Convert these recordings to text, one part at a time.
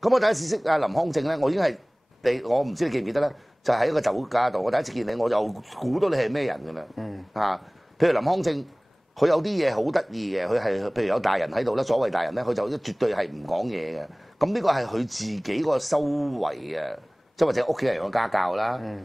咁我第一次識阿林康正咧，我已經係你我唔知你記唔記得咧，就喺一個酒家度，我第一次見你，我就估到你係咩人㗎啦。嗯。啊，譬如林康正，佢有啲嘢好得意嘅，佢係譬如有大人喺度咧，所謂大人咧，佢就絕對係唔講嘢嘅。咁呢個係佢自己個修為嘅，即係或者屋企人個家教啦。嗯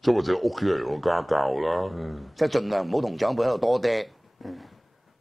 即係或者屋企人個家教啦。嗯即係盡量唔好同長輩喺度多嗲。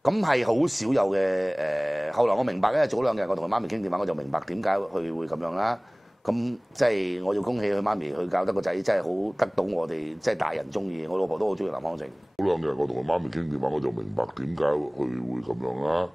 咁係好少有嘅誒、呃。後來我明白，因為早兩日我同佢媽咪傾電話，我就明白點解佢會咁樣啦。咁即係我要恭喜佢媽咪，佢教得個仔真係好得到我哋即係大人中意。我老婆都好中意林康正。嗰兩日我同佢媽咪傾電話，我就明白點解佢會咁樣啦。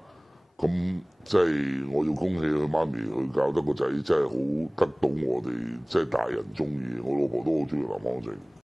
咁即係我要恭喜佢媽咪，佢教得個仔真係好得到我哋即係大人中意。我老婆都好中意林康正。